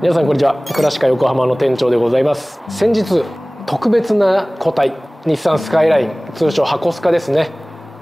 皆さんこんにちは。クラシカ横浜の店長でございます。先日特別な個体日産スカイライン通称箱スカですね。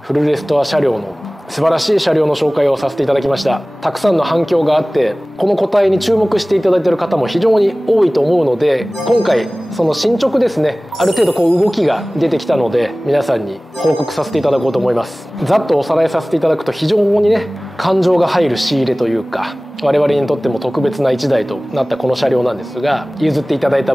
フルレストア車両の素晴らしい車両の紹介をさせていただきました。たくさんの反響があってこの個体に注目していただいている方も非常に多いと思うので今回その進捗ですねある程度こう動きが出てきたので皆さんに報告させていただこうと思います。ざっとおさらいさせていただくと非常にね感情が入る仕入れというか我々にとっても特別な1台となったこの車両なんですが譲っていただいた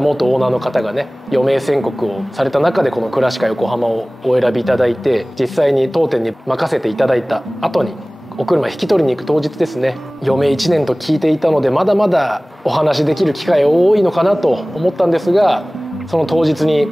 元オーナーの方がね余命宣告をされた中でこのクラシカ横浜をお選びいただいて実際に当店に任せていただいた後にお車引き取りに行く当日ですね余命1年と聞いていたのでまだまだお話できる機会多いのかなと思ったんですがその当日に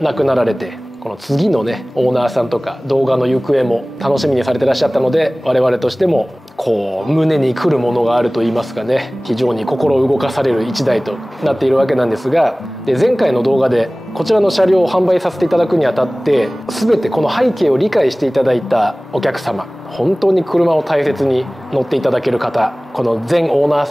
亡くなられてこの次のねオーナーさんとか動画の行方も楽しみにされてらっしゃったので我々としてもこう胸に来るものがあると言いますかね非常に心動かされる1台となっているわけなんですがで前回の動画でこちらの車両を販売させていただくにあたって全てこの背景を理解していただいたお客様本当に車を大切に乗っていただける方この全オーナー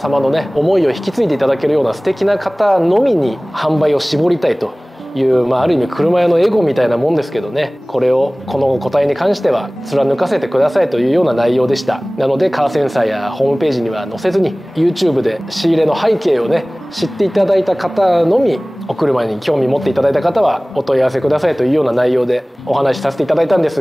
様のね思いを引き継いでいただけるような素敵な方のみに販売を絞りたいという、まあ、ある意味車屋のエゴみたいなもんですけどね。これをこの個体に関しては貫かせてくださいというような内容でした。なのでカーセンサーやホームページには載せずに YouTube で仕入れの背景をね知っていただいた方のみお車に興味持っていただいた方はお問い合わせくださいというような内容でお話しさせていただいたんです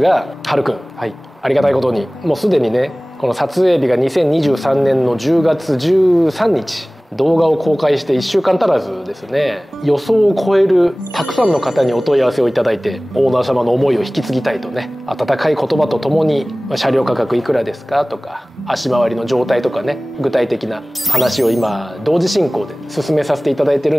がはるくん、はい、ありがたいことにもうすでにねこの撮影日が2023年の10月13日動画を公開して1週間足らずですね。予想を超えるたくさんの方にお問い合わせをいただいてオーナー様の思いを引き継ぎたいとね温かい言葉とともに車両価格いくらですかとか足回りの状態とかね具体的な話を今同時進行で進めさせていただいてる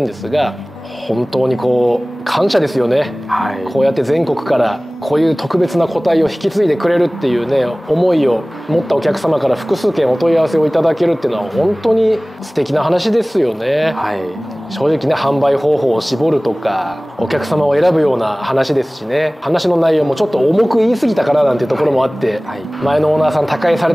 んですが本当にこう感謝ですよね、はい、こうやって全国からこういう特別な個体を引き継いでくれるっていうね思いを持ったお客様から複数件お問い合わせをいただけるっていうのは本当に素敵な話ですよね、はい、正直ね販売方法を絞るとかお客様を選ぶような話ですしね。話の内容もちょっと重く言い過ぎたからなんていうところもあって、はい、前のオーナーさん他界され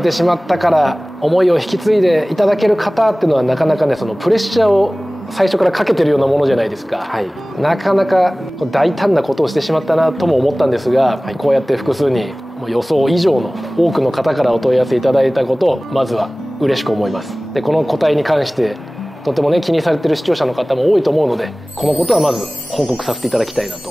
てしまったから思いを引き継いでいただける方っていうのはなかなかねそのプレッシャーを最初からかけてるようなものじゃないですか、はい、なかなか大胆なことをしてしまったなとも思ったんですが、はい、こうやって複数に予想以上の多くの方からお問い合わせいただいたことをまずは嬉しく思います。でこの個体に関してとてもね気にされてる視聴者の方も多いと思うのでこのことはまず報告させていただきたいなと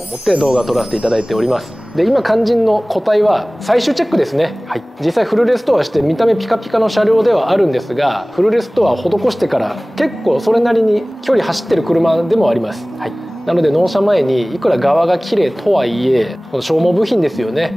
思って動画を撮らせていただいております。で今肝心の個体は最終チェックですね、はい、実際フルレストアして見た目ピカピカの車両ではあるんですがフルレストアを施してから結構それなりに距離走ってる車でもあります、はい、なので納車前にいくら側が綺麗とはいえこの消耗部品ですよね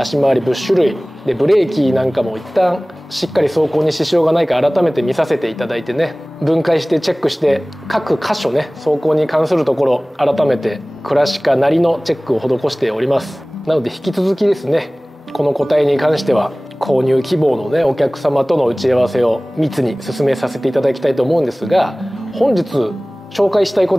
足回りブッシュ類でブレーキなんかも一旦しっかり走行に支障がないか改めて見させていただいてね分解してチェックして各箇所ね走行に関するところ改めてクラシカなりのチェックを施しております。なので引き続きですねこの個体に関しては購入希望のねお客様との打ち合わせを密に進めさせていただきたいと思うんですが本日紹介したいこ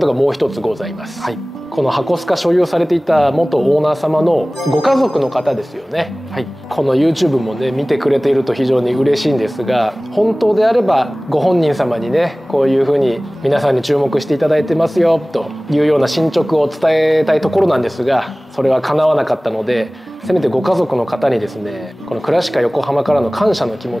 とがもう一つございます、はい。この箱スカ所有されていた元オーナー様のご家族の方ですよね、はい、この YouTube もね見てくれていると非常に嬉しいんですが本当であればご本人様にねこういうふうに皆さんに注目していただいてますよというような進捗を伝えたいところなんですがそれは叶わなかったのでせめてご家族の方にですねこのクラシカ横浜からの感謝の気持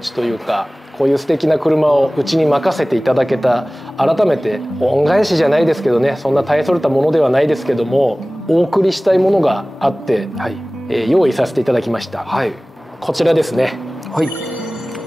ちというかこういう素敵な車をうちに任せていただけた改めて恩返しじゃないですけどねそんな大それたものではないですけどもお送りしたいものがあって、はい。えー、用意させていただきました、はい、こちらですね。はい。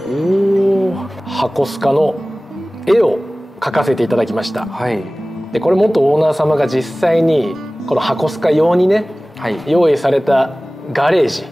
お箱スカの絵を描かせていただきました、はい、でこれ元オーナー様が実際にこの箱スカ用にね、はい、用意されたガレージ。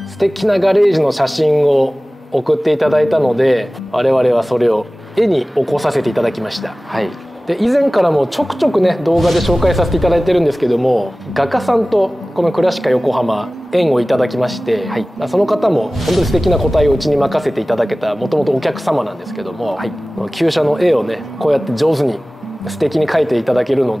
素敵なガレージの写真を送っていただいたので我々はそれを絵に起こさせていただきました。はい。で以前からもちょくちょくね動画で紹介させていただいてるんですけども画家さんとこのクラシカ横浜縁をいただきまして、はい、その方も本当に素敵な個体をうちに任せていただけたもともとお客様なんですけども、はい、旧車の絵をねこうやって上手に素敵に描いていただけるの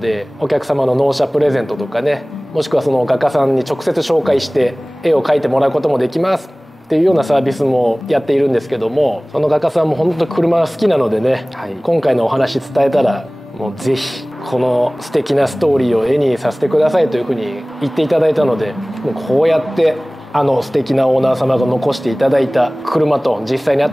でお客様の納車プレゼントとかねもしくはその画家さんに直接紹介して絵を描いてもらうこともできますっていうようなサービスもやっているんですけどもその画家さんも本当車が好きなのでね、はい、今回のお話伝えたらもうぜひこの素敵なストーリーを絵にさせてくださいというふうに言っていただいたのでもうこうやってあの素敵なオーナー様が残していただいた車と実際にあっ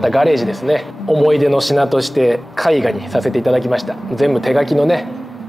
たガレージですね思い出の品として絵画にさせていただきました。全部手書きのね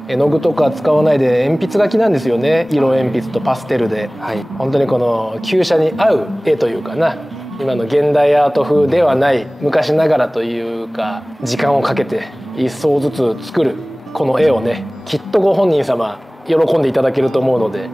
絵の具とか使わないで鉛筆書きなんですよね。色鉛筆とパステルで、はい、本当にこの旧車に合う絵というかな。今の現代アート風ではない昔ながらというか時間をかけて一層ずつ作るこの絵をねきっとご本人様喜んでいただけると思うので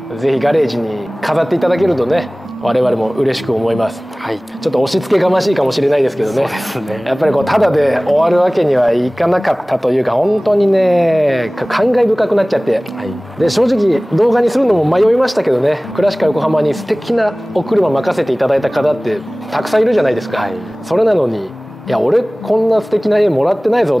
是非ガレージに飾っていただけるとね我々も嬉しく思います、はい、ちょっと押し付けがましいかもしれないですけどね。ね。やっぱりこうただで終わるわけにはいかなかったというか本当にね感慨深くなっちゃって、はい、で正直動画にするのも迷いましたけどね。クラシカ横浜に素敵なお車任せていただいた方ってたくさんいるじゃないですか、はい、それなのにいや俺こんな素敵な絵もらってないぞ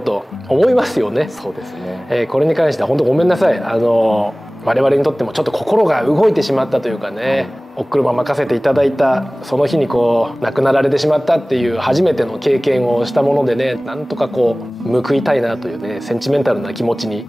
と思いますよね。そうですね、えー、これに関しては本当ごめんなさい。あの我々にとってもちょっと心が動いてしまったというかね、お車任せていただいたその日にこう亡くなられてしまったっていう初めての経験をしたものでねなんとかこう報いたいなというねセンチメンタルな気持ちに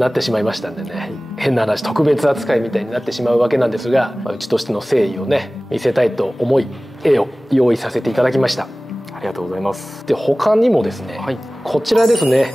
なってしまいましたんでね。変な話特別扱いみたいになってしまうわけなんですが、まあ、うちとしての誠意をね見せたいと思い絵を用意させていただきました。ありがとうございます。で他にもですね、はい、こちらですね。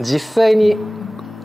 実際に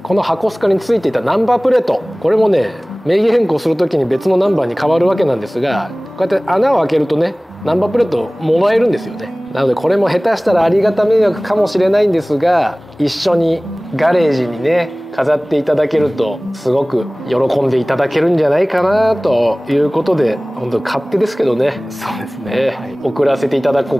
この箱スカについていたナンバープレートこれもね名義変更する時に別のナンバーに変わるわけなんですがこうやって穴を開けるとねナンバープレートもらえるんですよね。なのでこれも下手したらありがた迷惑かもしれないんですが一緒にガレージにね飾っていただけるとすごく喜んでいただけるんじゃないかなということで本当勝手ですけどね。そうですね、はい、送らせていただこう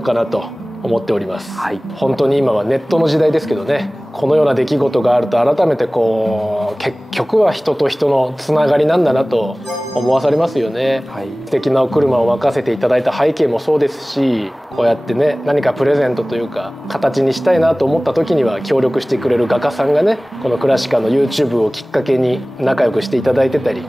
かなと思っております、はい、本当に今はネットの時代ですけどねこのような出来事があると改めてこう結局は人と人のつながりなんだなと思わされますよね、はい、素敵なお車を任せていただいた背景もそうですしこうやってね何かプレゼントというか形にしたいなと思った時には協力してくれる画家さんがねこのクラシカの YouTube をきっかけに仲良くしていただいてたり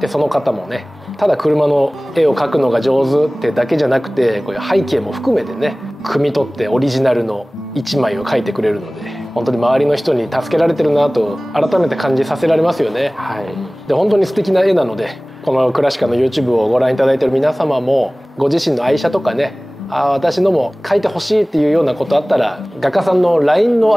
でその方もねただ車の絵を描くのが上手ってだけじゃなくてこういう背景も含めてね汲み取ってオリジナルの1枚を描いてくれるので本当に周りの人に助けられてるなと改めて感じさせられますよね。はい、で本当に素敵な絵なのでこのクラシカの YouTube をご覧いただいてる皆様もご自身の愛車とかねあ私のも書いてほしいっていうようなことあったら画家さんの LINE の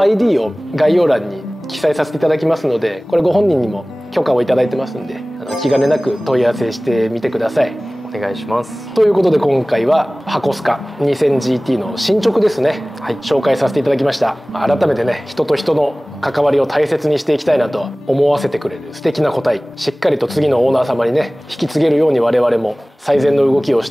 ID を概要欄に記載させていただきますのでこれご本人にも許可を頂いてますんであの気兼ねなく問い合わせしてみてくださいお願いします。ということで今回は箱スカ 2000GT の進捗ですね、はい、紹介させていただきました。改めてね人と人の関わりを大切にしていきたいなと思わせてくれる素敵な個体。しっかりと次のオーナー様にね引き継げるように我々も最善の動きをし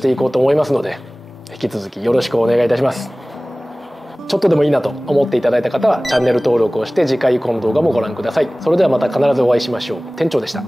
ていこうと思いますので引き続きよろしくお願いいたします。ちょっとでもいいなと思っていただいた方はチャンネル登録をして次回以降の動画もご覧ください。それではまた必ずお会いしましょう。店長でした